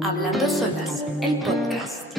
Hablando Solas, el podcast.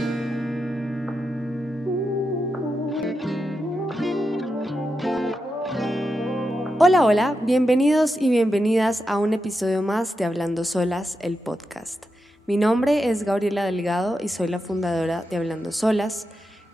Hola, hola, bienvenidos y bienvenidas a un episodio más de Hablando Solas, el podcast. Mi nombre es Gabriela Delgado y soy la fundadora de Hablando Solas,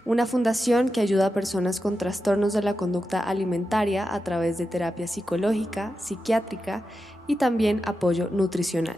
una fundación que ayuda a personas con trastornos de la conducta alimentaria a través de terapia psicológica, psiquiátrica y también apoyo nutricional.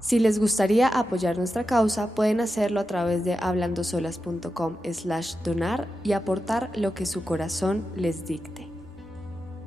Si les gustaría apoyar nuestra causa, pueden hacerlo a través de hablandosolas.com slash donar y aportar lo que su corazón les dicte.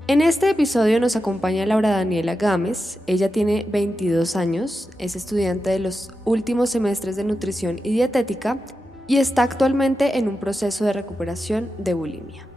En este episodio nos acompaña Laura Daniela Gámez. Ella tiene 22 años, es estudiante de los últimos semestres de nutrición y dietética y está actualmente en un proceso de recuperación de bulimia.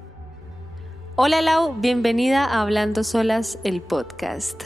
Hola Lau, bienvenida a Hablando Solas, el podcast.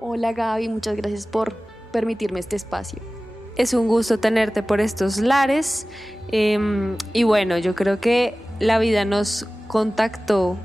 Hola Gaby, muchas gracias por permitirme este espacio. Es un gusto tenerte por estos lares em, y bueno, yo creo que la vida nos contactó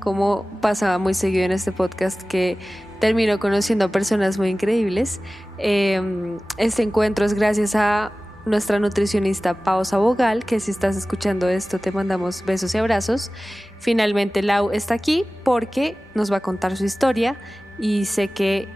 como pasaba muy seguido en este podcast que terminó conociendo a personas muy increíbles. Em, este encuentro es gracias a nuestra nutricionista Pausa Bogal, que si estás escuchando esto te mandamos besos y abrazos. Finalmente Lau está aquí porque nos va a contar su historia y sé que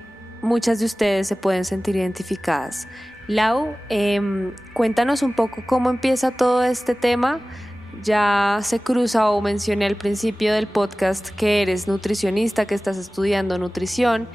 muchas de ustedes se pueden sentir identificadas. Lau, em, cuéntanos un poco cómo empieza todo este tema. Ya se cruza o mencioné al principio del podcast que eres nutricionista, que estás estudiando nutrición.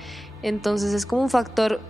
Entonces es como un factor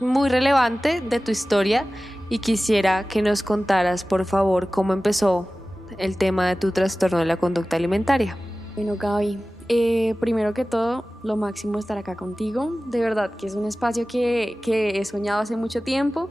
muy relevante de tu historia y quisiera que nos contaras, por favor, cómo empezó el tema de tu trastorno de la conducta alimentaria. Bueno, Gaby, eh, primero que todo, lo máximo estar acá contigo. De verdad que es un espacio que, que he soñado hace mucho tiempo.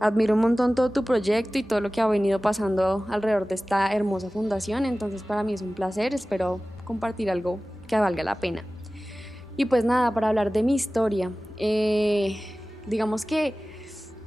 Admiro un montón todo tu proyecto y todo lo que ha venido pasando alrededor de esta hermosa fundación. Entonces para mí es un placer. Espero compartir algo que valga la pena. Y pues nada, para hablar de mi historia. Eh, digamos que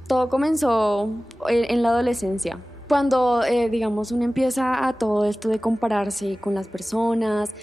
todo comenzó en la adolescencia cuando, eh, digamos, uno empieza a todo esto de compararse con las personas,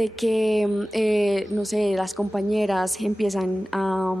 de que, eh, no sé, las compañeras empiezan a,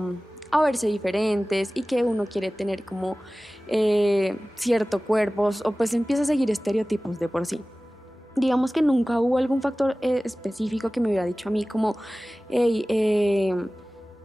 a, verse diferentes y que uno quiere tener como eh, cierto cuerpo o pues empieza a seguir estereotipos de por sí. Digamos que nunca hubo algún factor específico que me hubiera dicho a mí como, hey,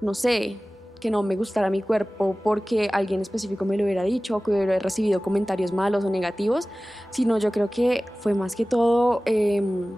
no sé, que no me gustara mi cuerpo porque alguien específico me lo hubiera dicho o que hubiera recibido comentarios malos o negativos, sino yo creo que fue más que todo em,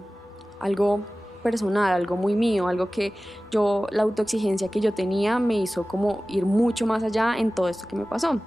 algo personal, algo muy mío, algo que yo, la autoexigencia que yo tenía me hizo como ir mucho más allá en todo esto que me pasó.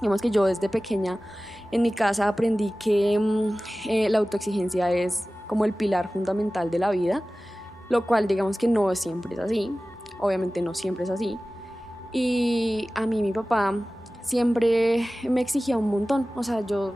Digamos que yo desde pequeña en mi casa aprendí que em, eh, la autoexigencia es como el pilar fundamental de la vida, lo cual digamos que no siempre es así, obviamente no siempre es así, y a mí mi papá siempre me exigía un montón. O sea, yo,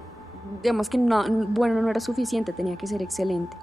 digamos que no, bueno no era suficiente, tenía que ser excelente.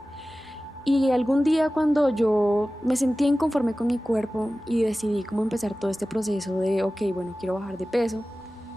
Y algún día cuando yo me sentí inconforme con mi cuerpo y decidí cómo empezar todo este proceso de, ok, bueno, quiero bajar de peso,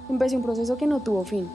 empecé un proceso que no tuvo fin.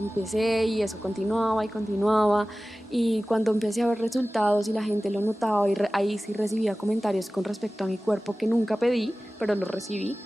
Empecé y eso continuaba y continuaba y cuando empecé a ver resultados y la gente lo notaba y ahí sí recibía comentarios con respecto a mi cuerpo que nunca pedí, pero lo recibí,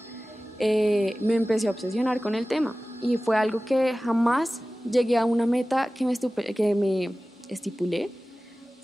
eh, me empecé a obsesionar con el tema y fue algo que jamás llegué a una meta que me, que me estipulé.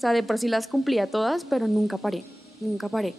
Sea, de por sí las cumplía todas, pero nunca paré, nunca paré.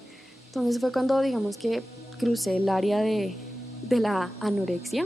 Entonces fue cuando, digamos que crucé el área de, de la anorexia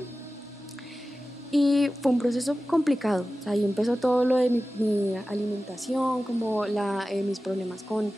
y fue un proceso complicado. O sea, ahí empezó todo lo de mi, alimentación, como la, eh, mis problemas con,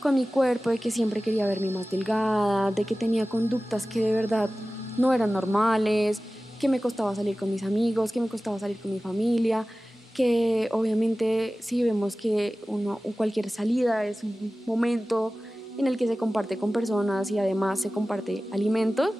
con mi cuerpo, de que siempre quería verme más delgada, de que tenía conductas que de verdad no eran normales, que me costaba salir con mis amigos, que me costaba salir con mi familia, que obviamente si vemos que uno, cualquier salida es un momento en el que se comparte con personas y además se comparte alimentos,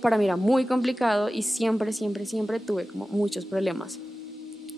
para mí era muy complicado y siempre, siempre, siempre tuve como muchos problemas.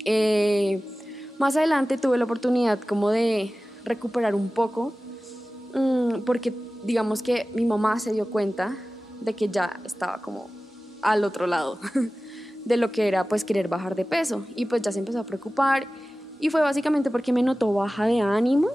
Eh, más adelante tuve la oportunidad como de recuperar un poco, mm, porque digamos que mi mamá se dio cuenta de que ya estaba como al otro lado de lo que era pues querer bajar de peso. Y pues ya se empezó a preocupar. Y fue básicamente porque me notó baja de ánimo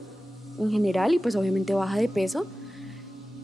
en general y pues obviamente baja de peso.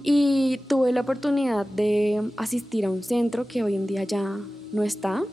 Y tuve la oportunidad de asistir a un centro que hoy en día ya no está,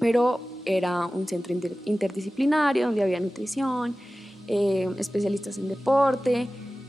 pero era un centro interdisciplinario donde había nutrición, eh, especialistas en deporte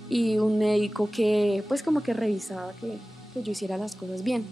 y un médico que pues como que revisaba que, que yo hiciera las cosas bien.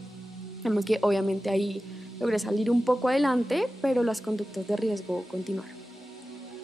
Además que obviamente ahí logré salir un poco adelante, pero las conductas de riesgo continuaron.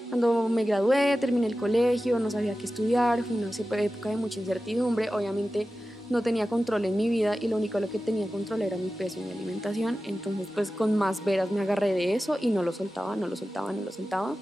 Cuando me gradué, terminé el colegio, no sabía qué estudiar, fue una época de mucha incertidumbre, obviamente no tenía control en mi vida y lo único lo que tenía control era mi peso y mi alimentación, entonces pues con más veras me agarré de eso y no lo soltaba, no lo soltaba, no lo soltaba.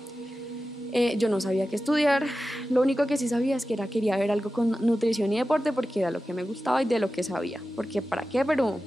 Eh, yo no sabía qué estudiar, lo único que sí sabía es que era, quería ver algo con nutrición y deporte porque era lo que me gustaba y de lo que sabía, porque para qué, pero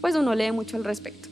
pues uno lee mucho al respecto.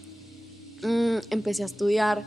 Mm, empecé a estudiar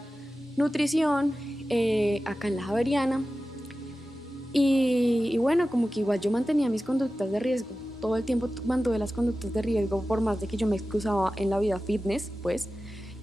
nutrición eh, acá en la Javeriana y, y bueno, como que igual yo mantenía mis conductas de riesgo, todo el tiempo mantuve las conductas de riesgo por más de que yo me excusaba en la vida fitness, pues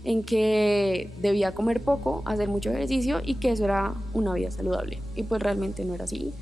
en que debía comer poco, hacer mucho ejercicio y que eso era una vida saludable. Y pues realmente no era así.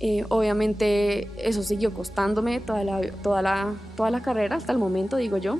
Eh, obviamente eso siguió costándome toda la, toda, la, toda la carrera hasta el momento, digo yo.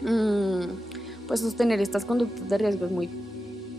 Mm, pues sostener estas conductas de riesgo es muy,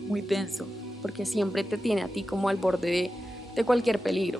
muy denso, porque siempre te tiene a ti como al borde de, de cualquier peligro.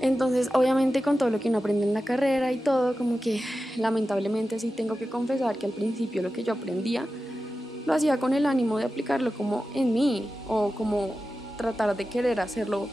Entonces, obviamente con todo lo que uno aprende en la carrera y todo, como que lamentablemente sí tengo que confesar que al principio lo que yo aprendía lo hacía con el ánimo de aplicarlo como en mí o como tratar de querer hacerlo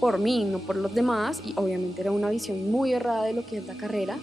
por mí, no por los demás. Y obviamente era una visión muy errada de lo que es la carrera,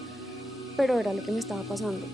pero era lo que me estaba pasando.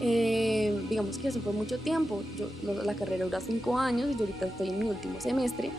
Eh, digamos que eso fue mucho tiempo. Yo, la carrera dura cinco años y yo ahorita estoy en mi último semestre.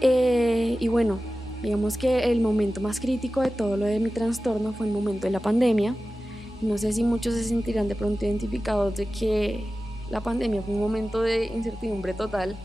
Eh, y bueno, Digamos que el momento más crítico de todo lo de mi trastorno fue el momento de la pandemia. No sé si muchos se sentirán de pronto identificados de que la pandemia fue un momento de incertidumbre total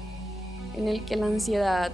en el que la ansiedad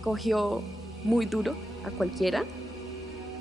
cogió muy duro a cualquiera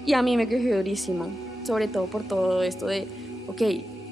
y a mí me cogió durísimo, sobre todo por todo esto de, ok,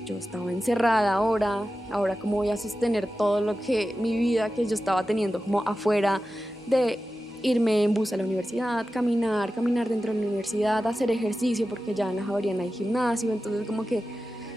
yo estaba encerrada ahora, ahora cómo voy a sostener todo lo que mi vida que yo estaba teniendo como afuera de irme en bus a la universidad, caminar, caminar dentro de la universidad, hacer ejercicio, porque ya en la Javeriana hay gimnasio, entonces como que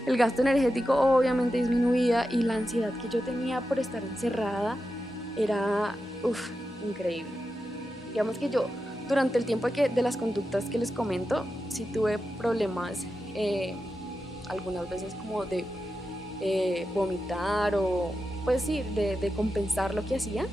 el gasto energético obviamente disminuía y la ansiedad que yo tenía por estar encerrada era uf, increíble. Digamos que yo durante el tiempo que, de las conductas que les comento, sí tuve problemas eh, algunas veces como de eh, vomitar o pues sí, de, de compensar lo que hacía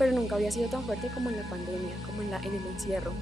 pero nunca había sido tan fuerte como en la pandemia, como en, la, en el encierro.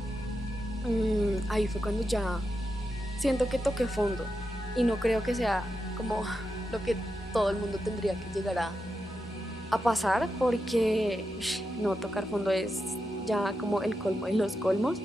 Mm, ahí fue cuando ya siento que toqué fondo y no creo que sea como lo que todo el mundo tendría que llegar a, a pasar porque no tocar fondo es ya como el colmo de los colmos.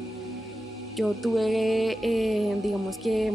Yo tuve, eh, digamos que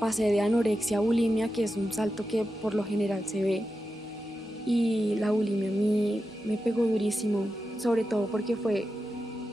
pasé de anorexia a bulimia, que es un salto que por lo general se ve y la bulimia a mí me pegó durísimo, sobre todo porque fue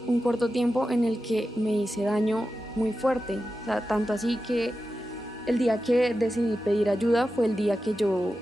un corto tiempo en el que me hice daño muy fuerte, o sea, tanto así que el día que decidí pedir ayuda fue el día que yo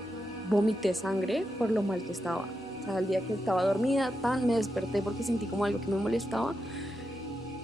vomité sangre por lo mal que estaba. O sea, el día que estaba dormida, tan me desperté porque sentí como algo que me molestaba.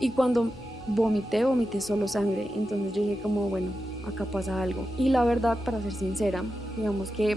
Y cuando vomité, vomité solo sangre. Entonces yo dije como, bueno, acá pasa algo. Y la verdad, para ser sincera, digamos que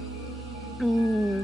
mmm,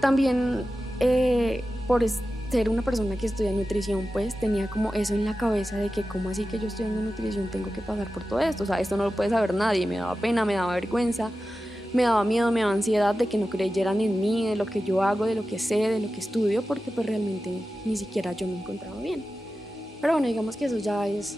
también eh, por ser una persona que estudia nutrición, pues tenía como eso en la cabeza de que como así que yo estudiando nutrición tengo que pasar por todo esto, o sea, esto no lo puede saber nadie, me daba pena, me daba vergüenza, me daba miedo, me daba ansiedad de que no creyeran en mí, de lo que yo hago, de lo que sé, de lo que estudio, porque pues realmente ni siquiera yo me encontraba bien. Pero bueno, digamos que eso ya es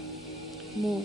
como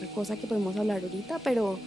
otra cosa que podemos hablar ahorita, pero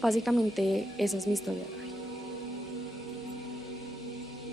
básicamente esa es mi historia.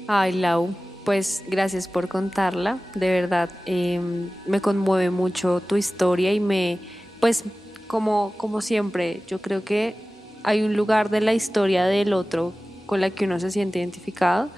Ay, Lau, pues gracias por contarla. De verdad, em, me conmueve mucho tu historia y me, pues como, como siempre, yo creo que hay un lugar de la historia del otro con la que uno se siente identificado.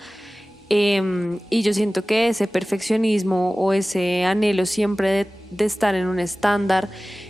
Em, y yo siento que ese perfeccionismo o ese anhelo siempre de, de, estar en un estándar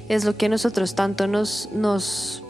es lo que a nosotros tanto nos, nos,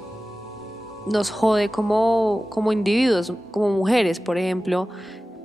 nos jode como, como individuos, como mujeres, por ejemplo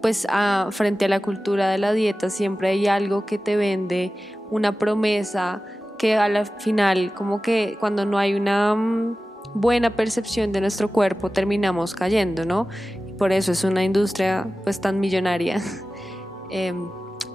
pues frente a la cultura de la dieta siempre hay algo que te vende una promesa que a final como que cuando no hay una mm, buena percepción de nuestro cuerpo terminamos cayendo, ¿no? por eso es una industria pues tan millonaria, em,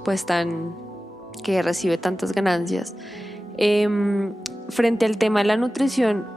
pues tan que recibe tantas ganancias. Em, frente al tema de la nutrición,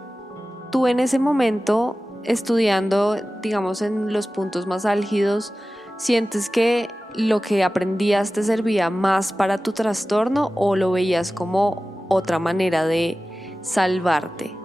tú en ese momento estudiando, digamos, en los puntos más álgidos, sientes que lo que aprendías te servía más para tu trastorno o lo veías como otra manera de salvarte?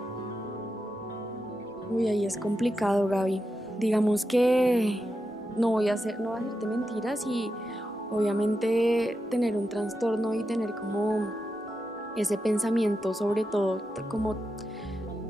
Uy, ahí es complicado, Gaby. Digamos que no voy a hacer, no voy a hacerte mentiras y obviamente tener un trastorno y tener como ese pensamiento, sobre todo como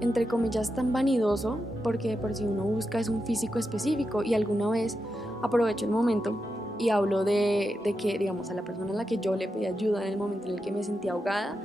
entre comillas tan vanidoso, porque por si uno busca es un físico específico y alguna vez aprovecho el momento y hablo de, de, que, digamos, a la persona a la que yo le pedí ayuda en el momento en el que me sentía ahogada,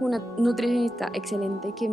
una nutricionista excelente que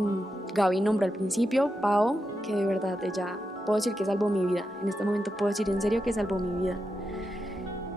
Gaby nombró al principio, Pau, que de verdad ella, puedo decir que salvó mi vida, en este momento puedo decir en serio que salvó mi vida.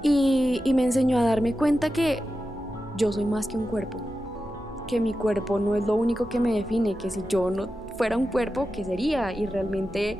Y, me enseñó a darme cuenta que yo soy más que un cuerpo, que mi cuerpo no es lo único que me define, que si yo no fuera un cuerpo, ¿qué sería? Y realmente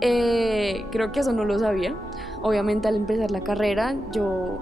eh, creo que eso no lo sabía. Obviamente al empezar la carrera, yo,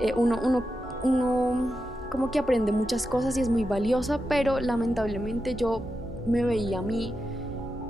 eh, uno, uno, uno como que aprende muchas cosas y es muy valiosa, pero lamentablemente yo me veía a mí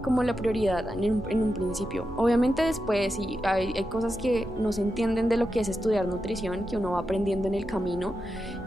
como la prioridad en un, principio. Obviamente después sí, hay, hay, cosas que no se entienden de lo que es estudiar nutrición, que uno va aprendiendo en el camino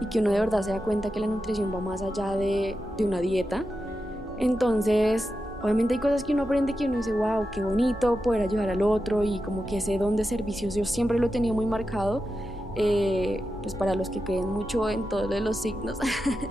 y que uno de verdad se da cuenta que la nutrición va más allá de, de una dieta. Entonces, obviamente hay cosas que uno aprende que uno dice, wow, qué bonito poder ayudar al otro y como que ese don de servicios yo siempre lo tenía muy marcado eh, pues para los que creen mucho en todos los signos,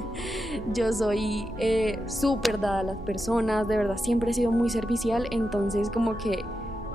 yo soy eh, súper dada a las personas, de verdad siempre he sido muy servicial, entonces como que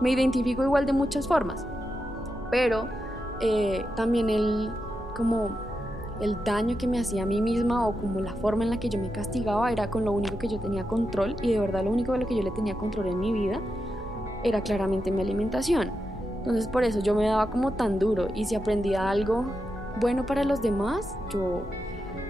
me identifico igual de muchas formas, pero eh, también el como el daño que me hacía a mí misma o como la forma en la que yo me castigaba era con lo único que yo tenía control y de verdad lo único de lo que yo le tenía control en mi vida era claramente mi alimentación. Entonces por eso yo me daba como tan duro y si aprendía algo bueno para los demás, yo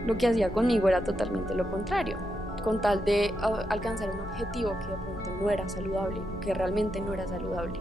lo que hacía conmigo era totalmente lo contrario, con tal de alcanzar un objetivo que de pronto no era saludable, que realmente no era saludable.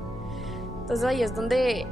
Entonces ahí es donde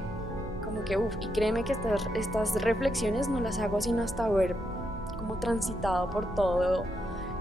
como que, uff, y créeme que estas, estas reflexiones no las hago sino hasta haber como transitado por todo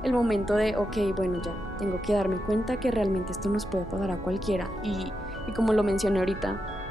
el momento de, ok, bueno, ya tengo que darme cuenta que realmente esto nos puede pasar a cualquiera. Y, y como lo mencioné ahorita,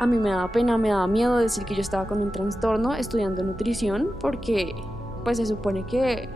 a mí me daba pena, me daba miedo decir que yo estaba con un trastorno estudiando nutrición porque pues se supone que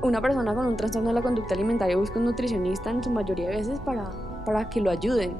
una persona con un trastorno de la conducta alimentaria busca un nutricionista en su mayoría de veces para, para que lo ayuden.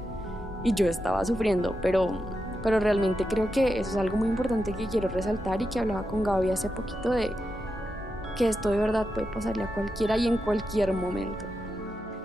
Y yo estaba sufriendo, pero, pero realmente creo que eso es algo muy importante que quiero resaltar y que hablaba con Gaby hace poquito de que esto de verdad puede pasarle a cualquiera y en cualquier momento.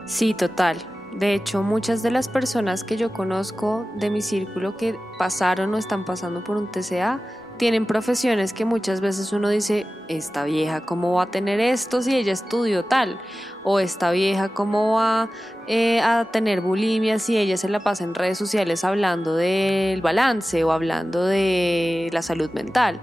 Sí, total. De hecho, muchas de las personas que yo conozco de mi círculo que pasaron o están pasando por un TCA tienen profesiones que muchas veces uno dice, esta vieja, ¿cómo va a tener esto si ella estudió tal? O esta vieja, ¿cómo va eh, a tener bulimia si ella se la pasa en redes sociales hablando del balance o hablando de la salud mental?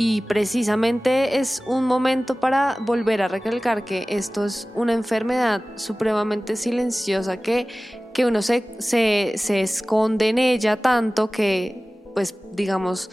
Y precisamente es un momento para volver a recalcar que esto es una enfermedad supremamente silenciosa que, que uno se, se, se esconde en ella tanto que, pues, digamos,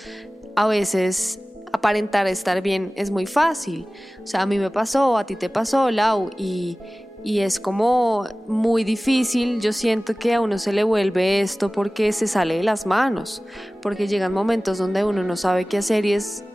a veces aparentar estar bien es muy fácil. O sea, a mí me pasó, a ti te pasó, Lau, y, y es como muy difícil. Yo siento que a uno se le vuelve esto porque se sale de las manos, porque llegan momentos donde uno no sabe qué hacer y es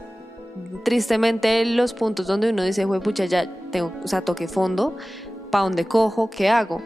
tristemente los puntos donde uno dice, pucha, ya tengo, o sea, toqué fondo, ¿para dónde cojo? ¿Qué hago?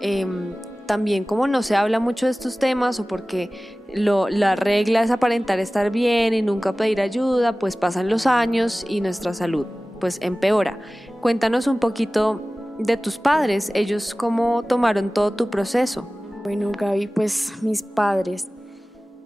Em, también como no se habla mucho de estos temas o porque la regla es aparentar estar bien y nunca pedir ayuda, pues pasan los años y nuestra salud pues empeora. Cuéntanos un poquito de tus padres, ellos cómo tomaron todo tu proceso. Bueno, Gaby, pues mis padres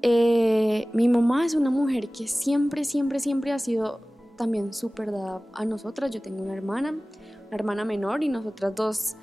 eh, mi mamá es una mujer que siempre, siempre, siempre ha sido también súper dada a nosotras. Yo tengo una hermana, una hermana menor y nosotras dos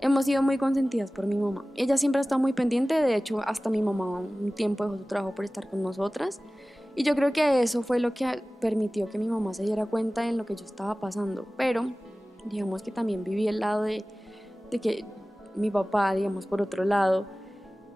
hemos sido muy consentidas por mi mamá. Ella siempre ha estado muy pendiente, de hecho hasta mi mamá un tiempo dejó su trabajo por estar con nosotras. Y yo creo que eso fue lo que permitió que mi mamá se diera cuenta en lo que yo estaba pasando. Pero digamos que también viví el lado de, de que mi papá, digamos, por otro lado,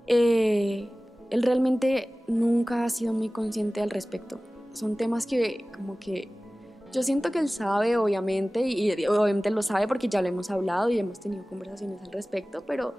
eh, él realmente nunca ha sido muy consciente al respecto. Son temas que como que yo siento que él sabe, obviamente, y obviamente lo sabe porque ya lo hemos hablado y hemos tenido conversaciones al respecto, pero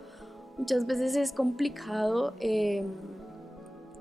muchas veces es complicado em,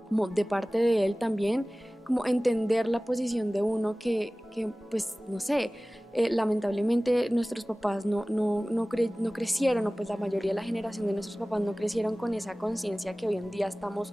como de parte de él también, como entender la posición de uno que, que pues, no sé, eh, lamentablemente nuestros papás no, no, no, no, crecieron, o pues la mayoría de la generación de nuestros papás no crecieron con esa conciencia que hoy en día estamos,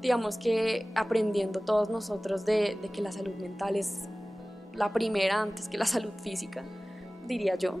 digamos que, aprendiendo todos nosotros de, de, que la salud mental es la primera antes que la salud física, diría yo.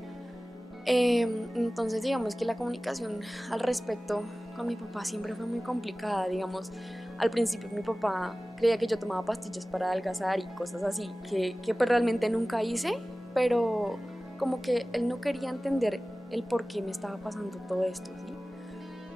Em, entonces, digamos que la comunicación al respecto con mi papá siempre fue muy complicada, digamos. Al principio mi papá creía que yo tomaba pastillas para adelgazar y cosas así, que, que pues realmente nunca hice pero como que él no quería entender el por qué me estaba pasando todo esto, ¿sí?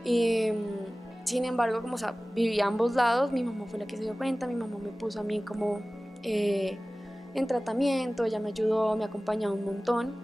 Y, sin embargo, como o sea, vivía a ambos lados, mi mamá fue la que se dio cuenta, mi mamá me puso a mí como eh, en tratamiento, ella me ayudó, me acompañó un montón,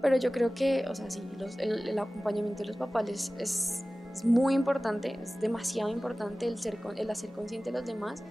pero yo creo que, o sea, sí, el, acompañamiento de los papás es, es, muy importante, es demasiado importante el, ser, el hacer consciente de los demás.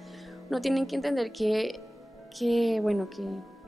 No tienen que entender que, que bueno, que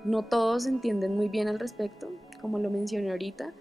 no todos entienden muy bien al respecto, como lo mencioné ahorita.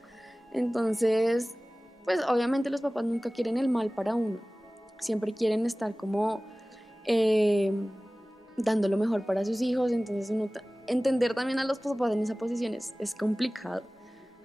Entonces, pues obviamente los papás nunca quieren el mal para uno, siempre quieren estar como eh, dando lo mejor para sus hijos, entonces entender también a los papás en esa posición es, es complicado,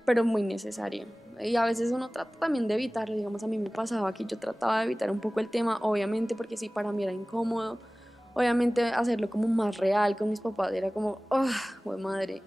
pero muy necesario. Y a veces uno trata también de evitarlo, digamos, a mí me pasaba que yo trataba de evitar un poco el tema, obviamente porque sí, para mí era incómodo, obviamente hacerlo como más real con mis papás era como, oh, madre.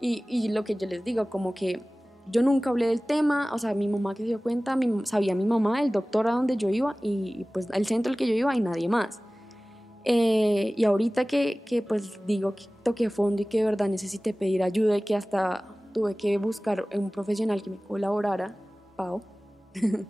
Y, y, lo que yo les digo, como que yo nunca hablé del tema, o sea, mi mamá que se dio cuenta, sabía mi mamá, el doctor a donde yo iba y pues el centro al que yo iba y nadie más. Eh, y ahorita que, que, pues digo que toqué fondo y que de verdad necesité pedir ayuda y que hasta tuve que buscar un profesional que me colaborara, Pau,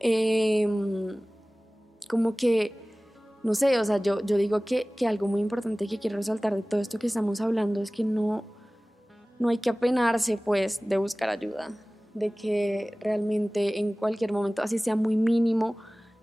em, como que no sé, o sea, yo, yo digo que, que, algo muy importante que quiero resaltar de todo esto que estamos hablando es que no, no hay que apenarse pues de buscar ayuda, de que realmente en cualquier momento, así sea muy mínimo,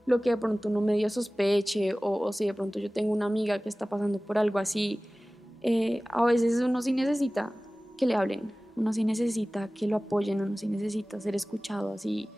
lo que de pronto uno medio sospeche o, si de pronto yo tengo una amiga que está pasando por algo así, eh, a veces uno sí necesita que le hablen, uno sí necesita que lo apoyen, uno sí necesita ser escuchado, así,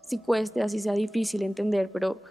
si cueste, así sea difícil entender, pero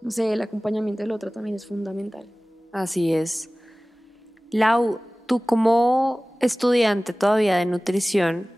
no sé, el acompañamiento del otro también es fundamental. Así es. Lau, tú como estudiante todavía de nutrición,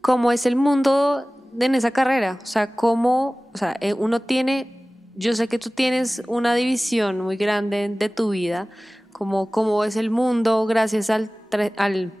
¿cómo es el mundo en esa carrera? O sea, ¿cómo, o sea, eh, uno tiene, yo sé que tú tienes una división muy grande de tu vida, como cómo es el mundo gracias al, al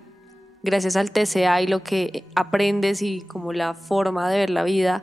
gracias al TCA y lo que aprendes y como la forma de ver la vida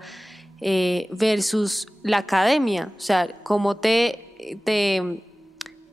eh, versus la academia, o sea, cómo te, te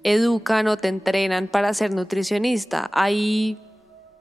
educan o te entrenan para ser nutricionista. ¿Hay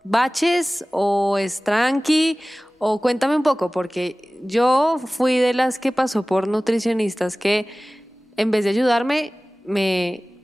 baches o es tranqui? O cuéntame un poco, porque yo fui de las que pasó por nutricionistas que en vez de ayudarme, me,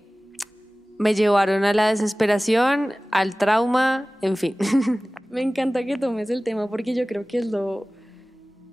me llevaron a la desesperación, al trauma, en fin. Me encanta que tomes el tema porque yo creo que es lo,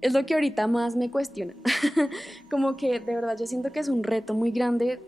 es lo que ahorita más me cuestiona. como que de verdad yo siento que es un reto muy grande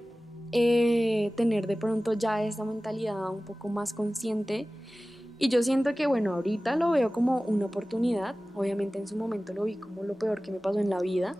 eh, tener de pronto ya esta mentalidad un poco más consciente. Y yo siento que, bueno, ahorita lo veo como una oportunidad. Obviamente en su momento lo vi como lo peor que me pasó en la vida.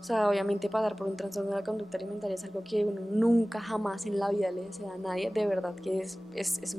O sea, obviamente pasar por un trastorno de la conducta alimentaria es algo que uno nunca jamás en la vida le desea a nadie. De verdad que es, es, es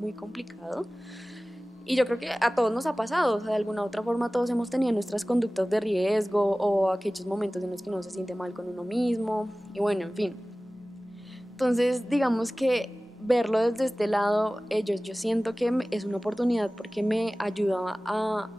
muy complicado. Y yo creo que a todos nos ha pasado, o sea, de alguna u otra forma todos hemos tenido nuestras conductas de riesgo o aquellos momentos en los que uno se siente mal con uno mismo y bueno, en fin. Entonces, digamos que verlo desde este lado, ellos, yo siento que es una oportunidad porque me ayuda a,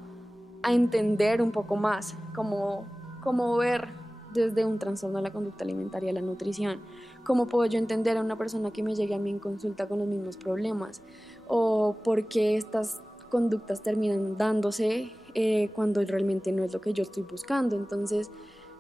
a entender un poco más cómo, cómo ver desde un trastorno de la conducta alimentaria la nutrición. ¿Cómo puedo yo entender a una persona que me llegue a mí en consulta con los mismos problemas? ¿O por qué estas conductas terminan dándose eh, cuando realmente no es lo que yo estoy buscando. Entonces,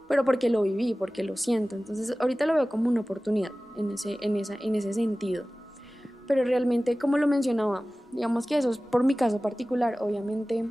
pero porque lo viví, porque lo siento. Entonces, ahorita lo veo como una oportunidad en ese, en esa, en ese sentido. Pero realmente, como lo mencionaba, digamos que eso es por mi caso particular, obviamente,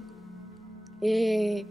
eh,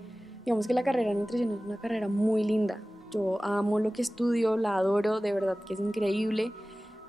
digamos que la carrera de nutrición es una carrera muy linda, Yo amo lo que estudio, la adoro, de verdad que es increíble.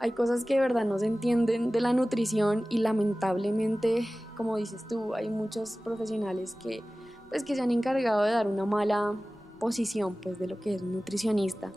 Hay cosas que de verdad no se entienden de la nutrición y lamentablemente, como dices tú, hay muchos profesionales que, pues, que se han encargado de dar una mala posición pues, de lo que es un nutricionista.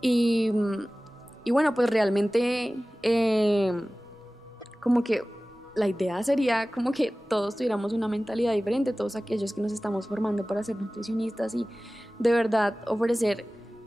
Y, y bueno, pues realmente eh, como que la idea sería como que todos tuviéramos una mentalidad diferente, todos aquellos que nos estamos formando para ser nutricionistas y de verdad ofrecer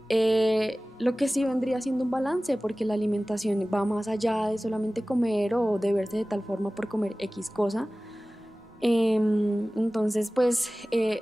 eh, lo que sí vendría siendo un balance, porque la alimentación va más allá de solamente comer o de verse de tal forma por comer X cosa. Em, entonces, pues, eh,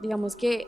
digamos que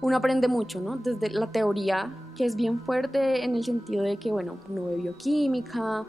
uno aprende mucho, ¿no? Desde la teoría, que es bien fuerte en el sentido de que, bueno, uno ve bioquímica,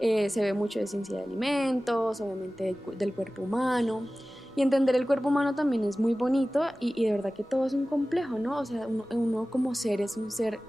eh, se ve mucho de ciencia de alimentos, obviamente del, cuerpo humano. Y entender el cuerpo humano también es muy bonito y, de verdad que todo es un complejo, ¿no? O sea, uno, como ser es un ser...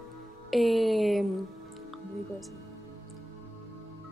Eh, ¿Cómo digo eso?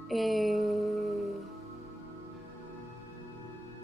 Eh,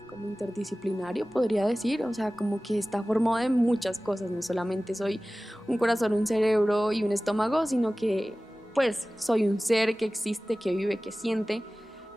como interdisciplinario, podría decir, o sea, como que está formado de muchas cosas, no solamente soy un corazón, un cerebro y un estómago, sino que pues soy un ser que existe, que vive, que siente.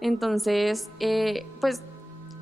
Entonces, eh, pues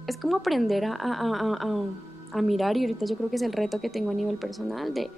es como aprender a, mirar y ahorita yo creo que es el reto que tengo a nivel personal de,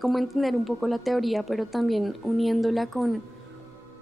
cómo entender un poco la teoría, pero también uniéndola con,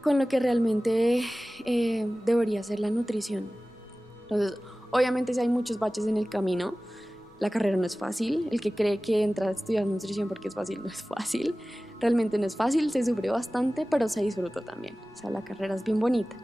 con lo que realmente eh, debería ser la nutrición. Entonces, obviamente si hay muchos baches en el camino, la carrera no es fácil. El que cree que entra a estudiar nutrición porque es fácil, no es fácil. Realmente no es fácil, se sufre bastante, pero se disfruta también. O sea, la carrera es bien bonita.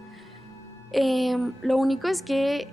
Em, lo único es que,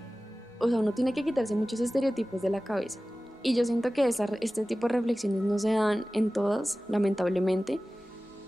o sea, uno tiene que quitarse muchos estereotipos de la cabeza. Y yo siento que este tipo de reflexiones no se dan en todas, lamentablemente.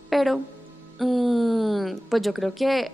Pero, mm, pues yo creo que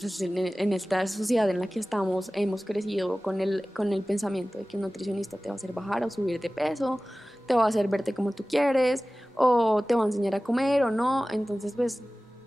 pues, en, esta sociedad en la que estamos hemos crecido con el, con el pensamiento de que un nutricionista te va a hacer bajar o subir de peso, te va a hacer verte como tú quieres, o te va a enseñar a comer o no. Entonces, pues,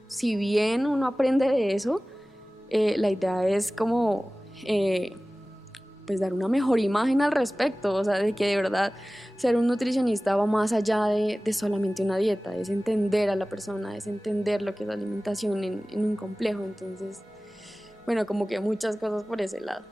si bien uno aprende de eso, eh, la idea es como, eh, pues, dar una mejor imagen al respecto, o sea, de que de verdad ser un nutricionista va más allá de, solamente una dieta, es entender a la persona, es entender lo que es la alimentación en, en un complejo. Entonces, bueno, como que muchas cosas por ese lado.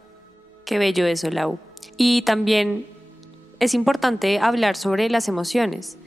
Qué bello eso, Lau. Y también es importante hablar sobre las emociones.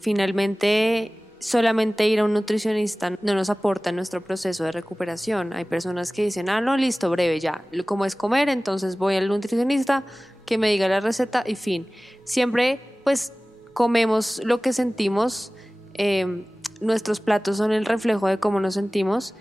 Finalmente, solamente ir a un nutricionista no nos aporta en nuestro proceso de recuperación. Hay personas que dicen, ah, no, listo, breve, ya. Como es comer, entonces voy al nutricionista que me diga la receta y fin. Siempre, pues, comemos lo que sentimos. Eh, nuestros platos son el reflejo de cómo nos sentimos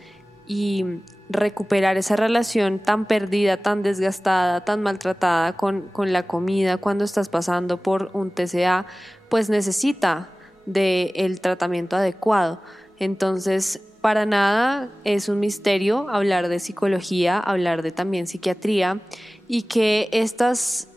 y recuperar esa relación tan perdida, tan desgastada, tan maltratada con, la comida cuando estás pasando por un TCA, pues necesita del tratamiento adecuado. Entonces, para nada es un misterio hablar de psicología, hablar de también psiquiatría y que estas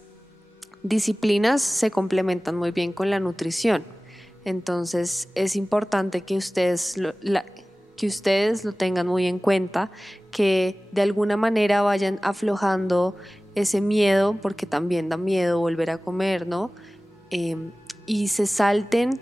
disciplinas se complementan muy bien con la nutrición. Entonces es importante que ustedes la, que ustedes lo tengan muy en cuenta, que de alguna manera vayan aflojando ese miedo, porque también da miedo volver a comer, ¿no? Em, y se salten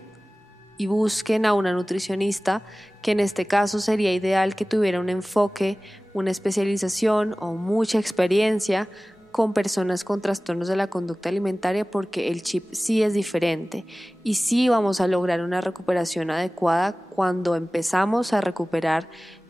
y busquen a una nutricionista, que en este caso sería ideal que tuviera un enfoque, una especialización o mucha experiencia con personas con trastornos de la conducta alimentaria porque el chip sí es diferente y sí vamos a lograr una recuperación adecuada cuando empezamos a recuperar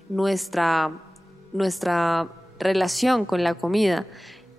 nuestra, nuestra relación con la comida.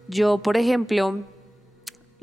Yo, por ejemplo,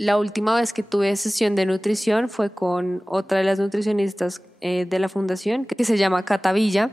la última vez que tuve sesión de nutrición fue con otra de las nutricionistas eh, de la fundación que se llama Cata Villa,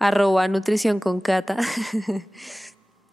arroba nutrición con Cata.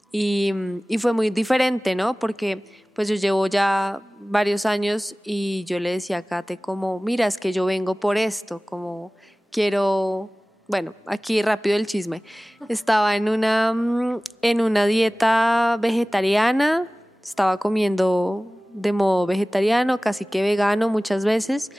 Y, fue muy diferente, ¿no? Porque pues yo llevo ya varios años y yo le decía a Kate como, mira, es que yo vengo por esto, como quiero, bueno, aquí rápido el chisme. Estaba en una, mm, en una dieta vegetariana, estaba comiendo de modo vegetariano, casi que vegano muchas veces,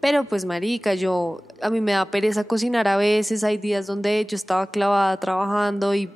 pero pues marica, yo a mí me da pereza cocinar a veces, hay días donde yo estaba clavada trabajando y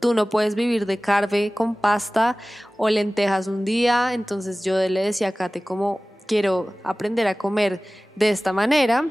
tú no puedes vivir de carve con pasta o lentejas un día, entonces yo le decía a Kate como quiero aprender a comer de esta manera,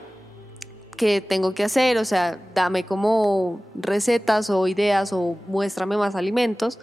qué tengo que hacer, o sea, dame como recetas o ideas o muéstrame más alimentos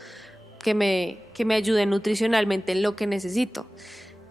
que me, que me ayuden nutricionalmente en lo que necesito.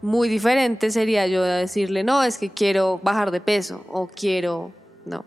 Muy diferente sería yo decirle, no, es que quiero bajar de peso o quiero, no.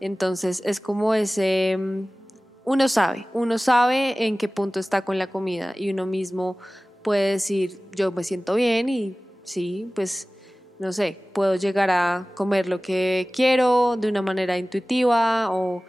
Entonces es como ese, mm, uno sabe, uno sabe en qué punto está con la comida y uno mismo puede decir, yo me siento bien y sí, pues no sé, puedo llegar a comer lo que quiero de una manera intuitiva o,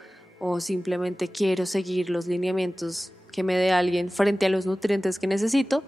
simplemente quiero seguir los lineamientos que me dé alguien frente a los nutrientes que necesito,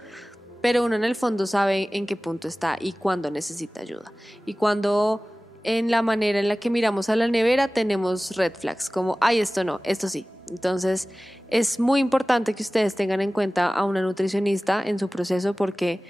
pero uno en el fondo sabe en qué punto está y cuándo necesita ayuda. Y cuando en la manera en la que miramos a la nevera tenemos red flags, como, ay, esto no, esto sí. Entonces es muy importante que ustedes tengan en cuenta a una nutricionista en su proceso porque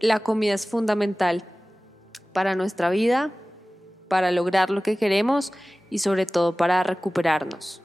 la comida es fundamental para nuestra vida, para lograr lo que queremos y sobre todo para recuperarnos.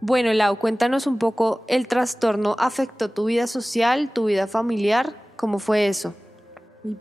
Bueno, Lau, cuéntanos un poco, ¿el trastorno afectó tu vida social, tu vida familiar? ¿Cómo fue eso?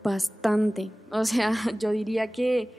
Bastante. O sea, yo diría que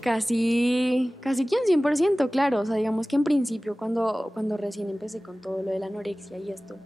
casi, casi que un 100%, claro. O sea, digamos que en principio, cuando, cuando recién empecé con todo lo de la anorexia y esto,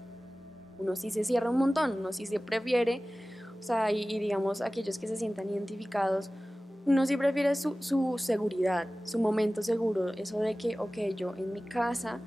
uno sí se cierra un montón, uno sí se prefiere, o sea, y digamos, aquellos que se sientan identificados, uno sí prefiere su, su, seguridad, su momento seguro, eso de que, ok, yo en mi casa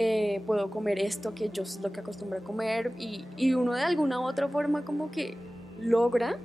eh, puedo comer esto que yo es lo que acostumbro a comer y, y, uno de alguna u otra forma como que logra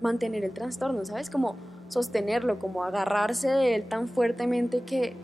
mantener el trastorno, ¿sabes? Como sostenerlo, como agarrarse de él tan fuertemente que,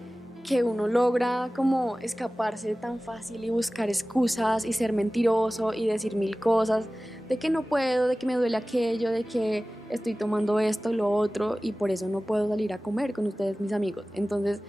que uno logra como escaparse tan fácil y buscar excusas y ser mentiroso y decir mil cosas de que no puedo, de que me duele aquello, de que estoy tomando esto, lo otro, y por eso no puedo salir a comer con ustedes, mis amigos. Entonces,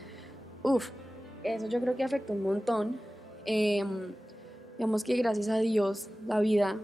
uff, eso yo creo que afectó un montón. Em, digamos que gracias a Dios, la vida,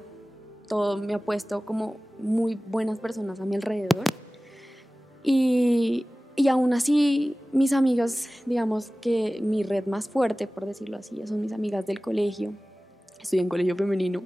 todo me ha puesto como muy buenas personas a mi alrededor. Y, y aún así, mis amigas, digamos que mi red más fuerte, por decirlo así, son mis amigas del colegio. Estoy en colegio femenino.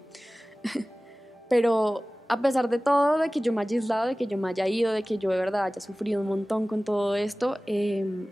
Pero a pesar de todo, de que yo me haya aislado, de que yo me haya ido, de que yo de verdad haya sufrido un montón con todo esto, em,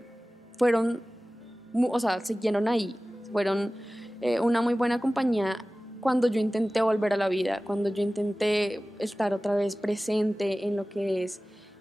fueron, o sea, siguieron ahí, fueron eh, una muy buena compañía cuando yo intenté volver a la vida, cuando yo intenté estar otra vez presente en lo que es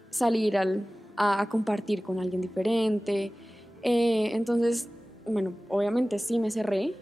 salir al, a, compartir con alguien diferente. Eh, entonces, bueno, obviamente sí me cerré,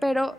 pero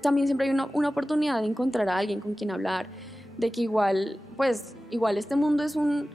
también siempre hay una, una oportunidad de encontrar a alguien con quien hablar, de que igual, pues, igual este mundo es un,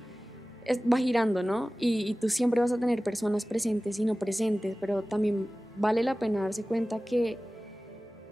va girando, ¿no? Y, tú siempre vas a tener personas presentes y no presentes, pero también vale la pena darse cuenta que,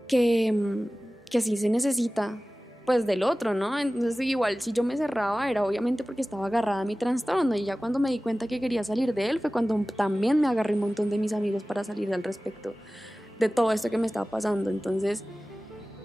que, que sí se necesita, pues, del otro, ¿no? Entonces, igual, si yo me cerraba, era obviamente porque estaba agarrada a mi trastorno, y ya cuando me di cuenta que quería salir de él, fue cuando también me agarré un montón de mis amigos para salir al respecto de todo esto que me estaba pasando. Entonces,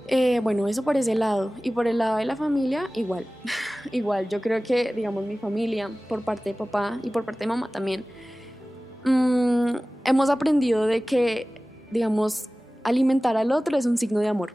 eh, bueno, eso por ese lado. Y por el lado de la familia, igual. igual, yo creo que, digamos, mi familia, por parte de papá y por parte de mamá también, mm, hemos aprendido de que, digamos, alimentar al otro es un signo de amor.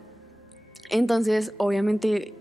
Entonces, obviamente,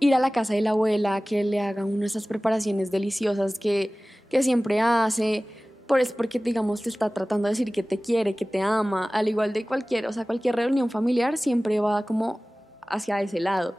ir a la casa de la abuela, que le haga una de esas preparaciones deliciosas que, que siempre hace, por es porque, digamos, te está tratando de decir que te quiere, que te ama, al igual de cualquier, o sea, cualquier reunión familiar siempre va como hacia ese lado.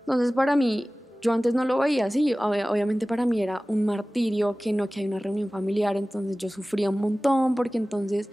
Entonces, para mí, yo antes no lo veía así, obviamente para mí era un martirio que no que hay una reunión familiar, entonces yo sufría un montón porque entonces,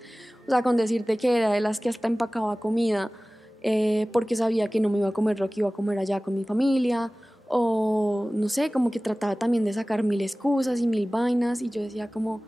o sea, con decirte que era de las que hasta empacaba comida, eh, porque sabía que no me iba a comer lo que iba a comer allá con mi familia, o no sé, como que trataba también de sacar mil excusas y mil vainas, y yo decía como,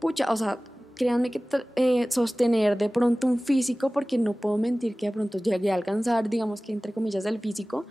pucha, o sea, créanme que eh, sostener de pronto un físico, porque no puedo mentir que de pronto llegué a alcanzar, digamos que entre comillas, el físico,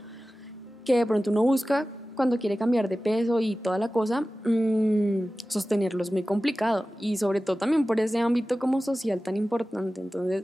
que de pronto uno busca cuando quiere cambiar de peso y toda la cosa, mmm, sostenerlo es muy complicado y sobre todo también por ese ámbito como social tan importante. Entonces,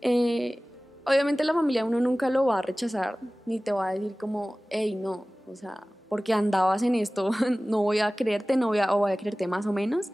eh, obviamente la familia uno nunca lo va a rechazar ni te va a decir como, hey, no, o sea, porque andabas en esto, no voy a creerte, no voy a, o voy a creerte más o menos.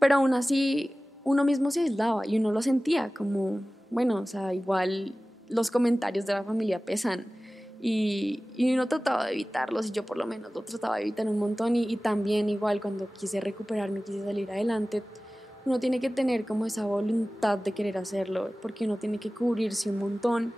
Pero aún así, uno mismo se aislaba y uno lo sentía como, bueno, o sea, igual los comentarios de la familia pesan. Y, y uno trataba de evitarlos y yo por lo menos lo trataba de evitar un montón y, también igual cuando quise recuperarme, quise salir adelante, uno tiene que tener como esa voluntad de querer hacerlo, porque uno tiene que cubrirse un montón,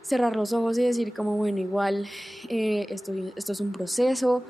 cerrar los ojos y decir como, bueno, igual eh, esto, esto es un proceso,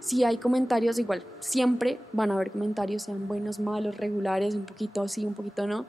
si hay comentarios, igual siempre van a haber comentarios, sean buenos, malos, regulares, un poquito sí, un poquito no,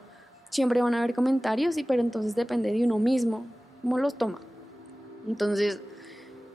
siempre van a haber comentarios, y, pero entonces depende de uno mismo, cómo los toma. Entonces,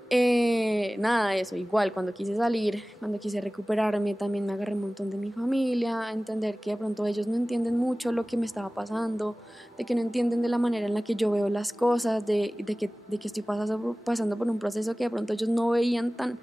eh, nada, eso, igual cuando quise salir, cuando quise recuperarme, también me agarré un montón de mi familia, entender que de pronto ellos no entienden mucho lo que me estaba pasando, de que no entienden de la manera en la que yo veo las cosas, de, de, que, de que, estoy pasando, pasando por un proceso que de pronto ellos no veían tan,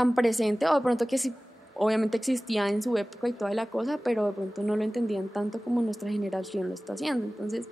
tan presente, o de pronto que sí, obviamente existía en su época y toda la cosa, pero de pronto no lo entendían tanto como nuestra generación lo está haciendo. Entonces,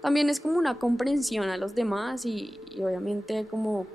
también es como una comprensión a los demás y, obviamente como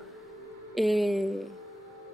eh,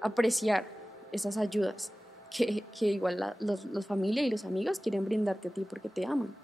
apreciar esas ayudas que, igual la, los, familia y los amigos quieren brindarte a ti porque te aman.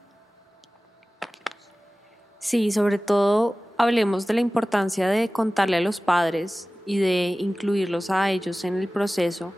Sí, sobre todo hablemos de la importancia de contarle a los padres y de incluirlos a ellos en el proceso,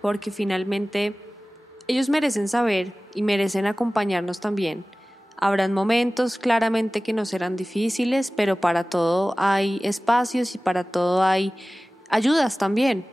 porque finalmente ellos merecen saber y merecen acompañarnos también. Habrán momentos claramente que no serán difíciles, pero para todo hay espacios y para todo hay ayudas también.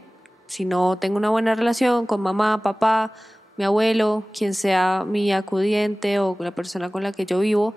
Si no tengo una buena relación con mamá, papá, mi abuelo, quien sea mi acudiente o la persona con la que yo vivo,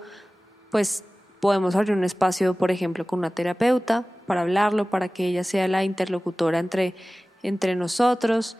pues podemos abrir un espacio, por ejemplo, con una terapeuta para hablarlo, para que ella sea la interlocutora entre, entre nosotros.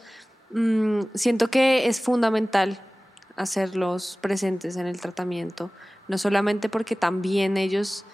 Mm, siento que es fundamental hacerlos presentes en el tratamiento, no solamente porque también ellos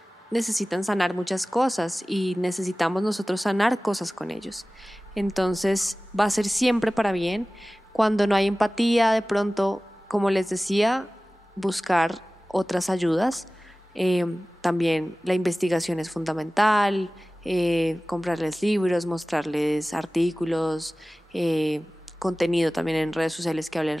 necesitan sanar muchas cosas y necesitamos nosotros sanar cosas con ellos. Entonces va a ser siempre para bien. Cuando no hay empatía, de pronto, como les decía, buscar otras ayudas. Eh, también la investigación es fundamental, eh, comprarles libros, mostrarles artículos, eh, contenido también en redes sociales que hablen al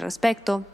respecto,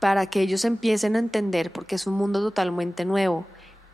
para que ellos empiecen a entender, porque es un mundo totalmente nuevo.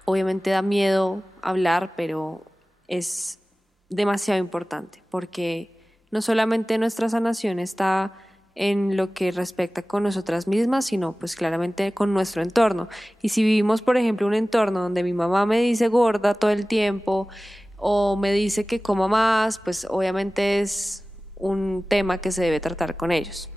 Obviamente da miedo hablar, pero es demasiado importante porque no solamente nuestra sanación está en lo que respecta con nosotras mismas, sino pues claramente con nuestro entorno. Y si vivimos, por ejemplo, un entorno donde mi mamá me dice gorda todo el tiempo o me dice que coma más, pues obviamente es un tema que se debe tratar con ellos.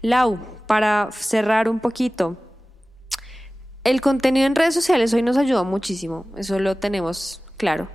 Lau, para cerrar un poquito, el contenido en redes sociales hoy nos ayuda muchísimo, eso lo tenemos claro.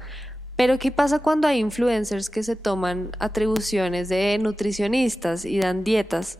Pero ¿qué pasa cuando hay influencers que se toman atribuciones de nutricionistas y dan dietas?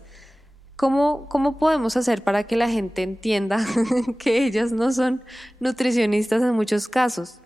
¿Cómo, cómo podemos hacer para que la gente entienda que ellas no son nutricionistas en muchos casos?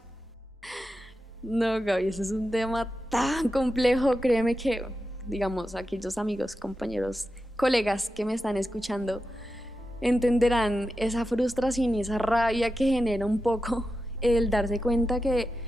No, Gaby, ese es un tema tan complejo. Créeme que, digamos, aquellos amigos, compañeros, colegas que me están escuchando, entenderán esa frustración y esa rabia que genera un poco el darse cuenta que,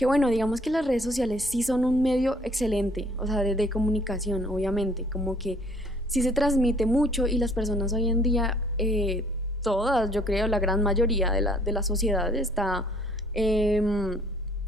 que bueno, digamos que las redes sociales sí son un medio excelente, o sea, de, comunicación, obviamente, como que sí se transmite mucho y las personas hoy en día, eh, todas, yo creo, la gran mayoría de la, de la sociedad está em,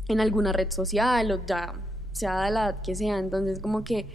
en alguna red social o ya sea de la edad que sea, entonces como que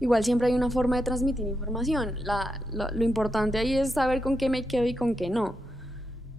igual siempre hay una forma de transmitir información. lo importante ahí es saber con qué me quedo y con qué no.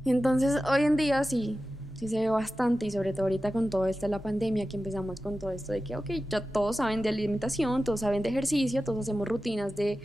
Entonces, hoy en día sí, sí se ve bastante y sobre todo ahorita con todo esto de la pandemia que empezamos con todo esto de que, ok, ya todos saben de alimentación, todos saben de ejercicio, todos hacemos rutinas de,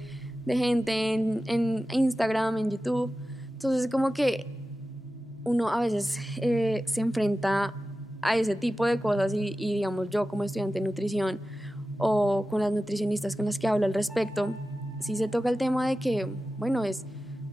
gente en, Instagram, en YouTube. Entonces, como que uno a veces eh, se enfrenta a ese tipo de cosas y, y digamos yo como estudiante de nutrición, o con las nutricionistas con las que hablo al respecto, sí se toca el tema de que, bueno, es,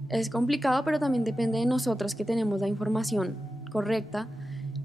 es complicado, pero también depende de nosotros que tenemos la información correcta,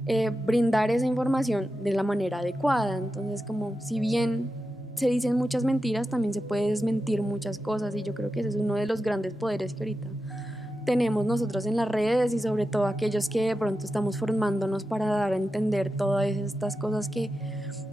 eh, brindar esa información de la manera adecuada. Entonces, como si bien se dicen muchas mentiras, también se puede desmentir muchas cosas y yo creo que ese es uno de los grandes poderes que ahorita tenemos nosotros en las redes y sobre todo aquellos que de pronto estamos formándonos para dar a entender todas estas cosas que,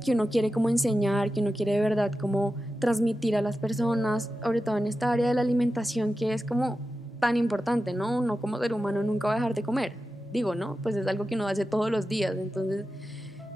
que uno quiere como enseñar, que uno quiere de verdad como transmitir a las personas, sobre todo en esta área de la alimentación que es como tan importante, ¿no? Uno como ser humano nunca va a dejar de comer, digo, ¿no? Pues es algo que uno hace todos los días, entonces,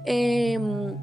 em,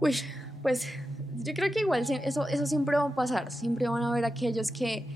uy, pues yo creo que igual eso, eso siempre va a pasar, siempre van a haber aquellos que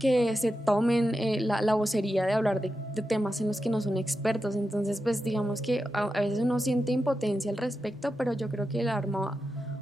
que se tomen eh, la, vocería de hablar de, temas en los que no son expertos. Entonces, pues digamos que a, veces uno siente impotencia al respecto, pero yo creo que el arma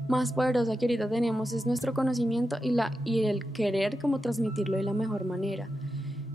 más poderosa que ahorita tenemos es nuestro conocimiento y, la, y el querer como transmitirlo de la mejor manera.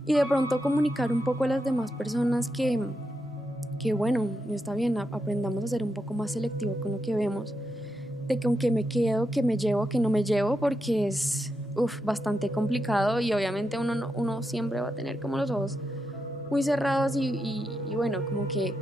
Y de pronto comunicar un poco a las demás personas que, que bueno, está bien, aprendamos a ser un poco más selectivo con lo que vemos, de que aunque me quedo, que me llevo, que no me llevo, porque es uf, bastante complicado y obviamente uno, uno siempre va a tener como los ojos muy cerrados y, y, bueno, como que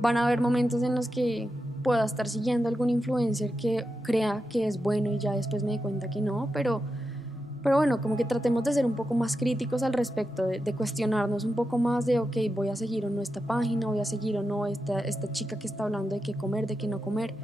van a haber momentos en los que pueda estar siguiendo algún influencer que crea que es bueno y ya después me di cuenta que no, pero, pero bueno, como que tratemos de ser un poco más críticos al respecto, de, de, cuestionarnos un poco más de, ok, voy a seguir o no esta página, voy a seguir o no esta, esta chica que está hablando de qué comer, de qué no comer.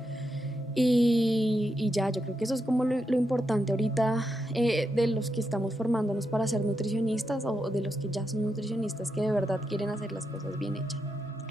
Y, ya, yo creo que eso es como lo, importante ahorita eh, de los que estamos formándonos para ser nutricionistas o de los que ya son nutricionistas que de verdad quieren hacer las cosas bien hechas.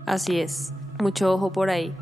Así es, mucho ojo por ahí,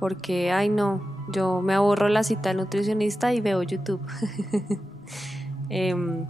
porque, ay no, yo me ahorro la cita al nutricionista y veo YouTube. Em,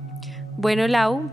bueno, Lau,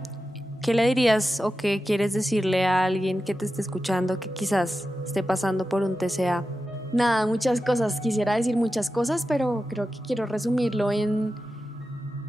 ¿qué le dirías o qué quieres decirle a alguien que te esté escuchando que quizás esté pasando por un TCA? nada, muchas cosas. Quisiera decir muchas cosas, pero creo que quiero resumirlo en,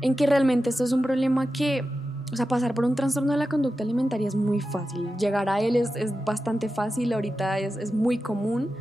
en que realmente esto es un problema que, o sea, pasar por un trastorno de la conducta alimentaria es muy fácil. Llegar a él es, es bastante fácil, ahorita es, es, muy común.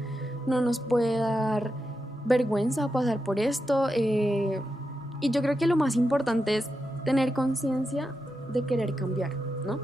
No nos puede dar vergüenza pasar por esto. Eh, y yo creo que lo más importante es tener conciencia de querer cambiar, ¿no?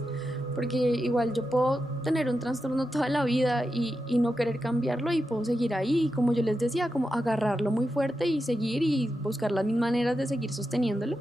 porque igual yo puedo tener un trastorno toda la vida y, y, no querer cambiarlo y puedo seguir ahí y como yo les decía, como agarrarlo muy fuerte y seguir y buscar las mismas maneras de seguir sosteniéndolo.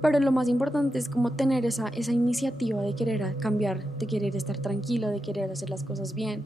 Pero lo más importante es como tener esa, esa iniciativa de querer cambiar, de querer estar tranquilo, de querer hacer las cosas bien,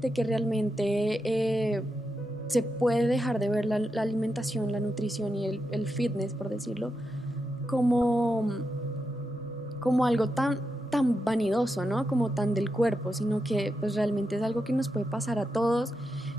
de que realmente eh, se puede dejar de ver la, la alimentación, la nutrición y el, el, fitness, por decirlo, como, como algo tan, tan vanidoso, ¿no? Como tan del cuerpo, sino que pues realmente es algo que nos puede pasar a todos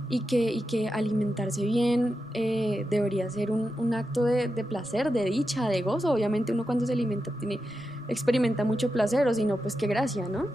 y que, y que alimentarse bien eh, debería ser un, un acto de, de, placer, de dicha, de gozo. Obviamente uno cuando se alimenta tiene, experimenta mucho placer, o si no, pues qué gracia, ¿no?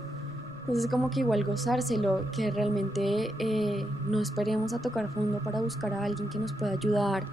Entonces como que igual gozárselo, que realmente eh, no esperemos a tocar fondo para buscar a alguien que nos pueda ayudar,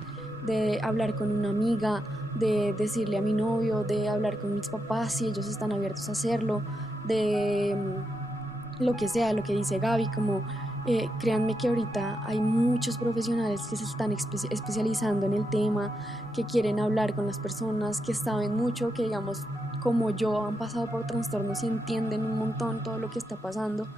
de hablar con una amiga, de decirle a mi novio, de hablar con mis papás si ellos están abiertos a hacerlo, de mm, lo que sea, lo que dice Gaby, como eh, créanme que ahorita hay muchos profesionales que se están especializando en el tema, que quieren hablar con las personas, que saben mucho, que digamos como yo han pasado por trastornos y entienden un montón todo lo que está pasando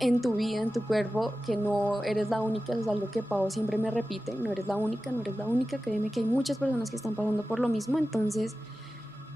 en tu vida, en tu cuerpo, que no eres la única, eso es algo que Pau siempre me repite, no eres la única, no eres la única, créeme que hay muchas personas que están pasando por lo mismo, entonces,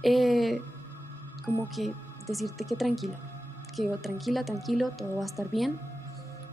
eh, como que decirte que tranquila, que tranquila, tranquilo, todo va a estar bien,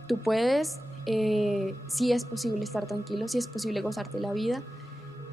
tú puedes, eh, si es posible estar tranquilo, si es posible gozarte la vida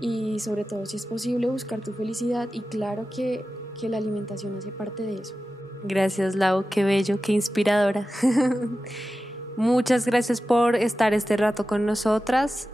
y sobre todo si es posible buscar tu felicidad y claro que, que la alimentación hace parte de eso. Gracias Lau, qué bello, qué inspiradora. Muchas gracias por estar este rato con nosotras.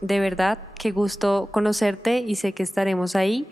De verdad, qué gusto conocerte y sé que estaremos ahí.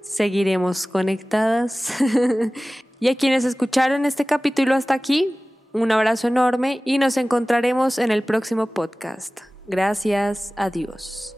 Seguiremos conectadas. y a quienes escucharon este capítulo hasta aquí, un abrazo enorme y nos encontraremos en el próximo podcast. Gracias, adiós.